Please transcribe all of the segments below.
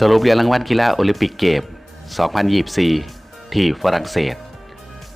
สรุปเหรียญรางวัลกีฬาโอลิมปิกเกม 2024 ที่ฝรั่งเศส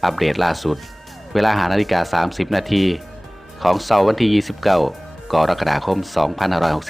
อัปเดตล่าสุด เวลาหานาฬิกา 30 นาทีของเสาร์วันที่ 29 กรกฎาคม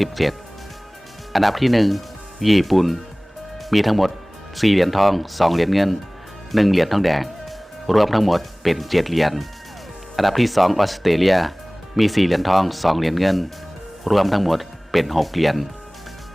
2567 อันดับที่ 1 ญี่ปุ่น มีทั้งหมด 4 เหรียญทอง 2 เหรียญเงิน 1 เหรียญทองแดง รวมทั้งหมดเป็น 7 เหรียญ อันดับที่ 2 ออสเตรเลีย มี 4 เหรียญทอง 2 เหรียญเงิน รวมทั้งหมดเป็น 6 เหรียญ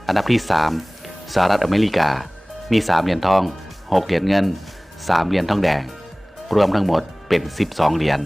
อันดับที่ 3 สหรัฐอเมริกา มี 3 เหรียญทอง 6 เหรียญเงิน 3 เหรียญทองแดง รวมทั้งหมดเป็น 12 เหรียญ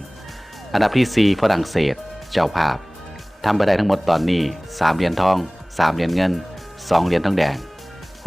อันดับที่ 4 ฝรั่งเศส เจ้าภาพทำไปได้ทั้งหมดตอนนี้ 3 เหรียญทอง 3 เหรียญเงิน 2 เหรียญทองแดง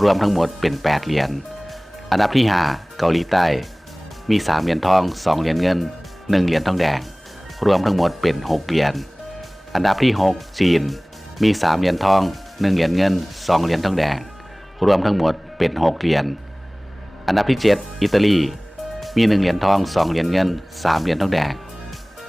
รวมทั้งหมดเป็น 8 เหรียญ อันดับที่ 5 เกาหลีใต้ มี 3 เหรียญทอง 2 เหรียญเงิน 1 เหรียญทองแดง รวมทั้งหมดเป็น 6 เหรียญ อันดับที่ 6 จีน มี 3 เหรียญทอง 1 เหรียญเงิน 2 เหรียญทองแดง รวมทั้งหมดเป็น 6 เหรียญ อันดับที่ 7 อิตาลี มี 1 เหรียญทอง 2 เหรียญเงิน 3 เหรียญทองแดง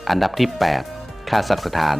อันดับที่ 8 คาซัคสถาน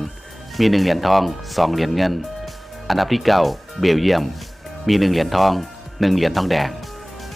มี 1 เหรียญทอง 2 เหรียญเงิน อันดับที่ 9 เบลเยียม มี 1 เหรียญทอง 1 เหรียญทองแดง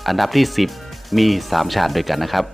อันดับที่ 10 มี 3 ชาติด้วยกันนะครับ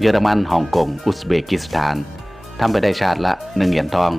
เยอรมัน ฮ่องกง อุซเบกิสถานทำไปได้ชาติละ 1 เหรียญทอง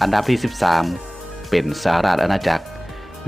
อันดับที่ 13 เป็นสหราชอาณาจักร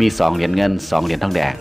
มี 2 เหรียญเงิน 2 เหรียญทองแดง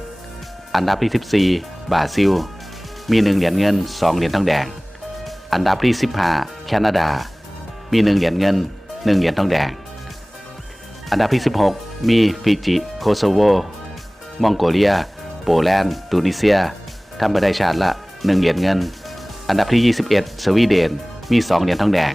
อันดับที่ 14 บราซิล มี 1 เหรียญเงิน 2 เหรียญทองแดง อันดับที่ 15 แคนาดา มี 1 เหรียญเงิน 1 เหรียญทองแดง อันดับที่ 16 มีฟิจิ โคโซโว มองโกเลีย โปแลนด์ ตูนิเซียทำไปได้ชาติละ 1 เหรียญเงิน อันดับที่ 21 สวีเดน มี 2 เหรียญทองแดง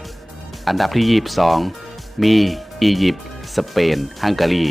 อันดับที่ 22 มี อียิปต์ สเปน ฮังการี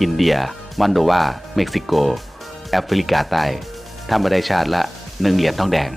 อินเดีย มอนโดวา เม็กซิโก แอฟริกาใต้ทำไปได้ชาติละ1เหรียญทองแดง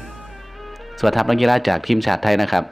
ส่วนทัพนักกีฬาจากทีมชาติไทยนะครับ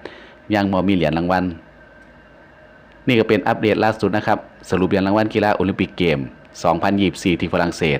ยังมอมีเหรียญรางวัล นี่ก็เป็นอัปเดตล่าสุดนะครับ สรุปเหรียญรางวัลกีฬาโอลิมปิกเกม 2024 ที่ฝรั่งเศส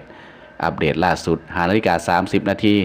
อัปเดตล่าสุดหานาฬิกา30 นาที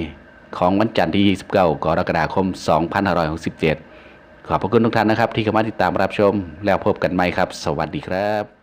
ของวันจันทร์ที่ 29 กรกฎาคม 2567 ขอบพระคุณทุกท่านนะครับ ที่เข้ามาติดตามรับชม แล้วพบกันใหม่ครับ สวัสดีครับ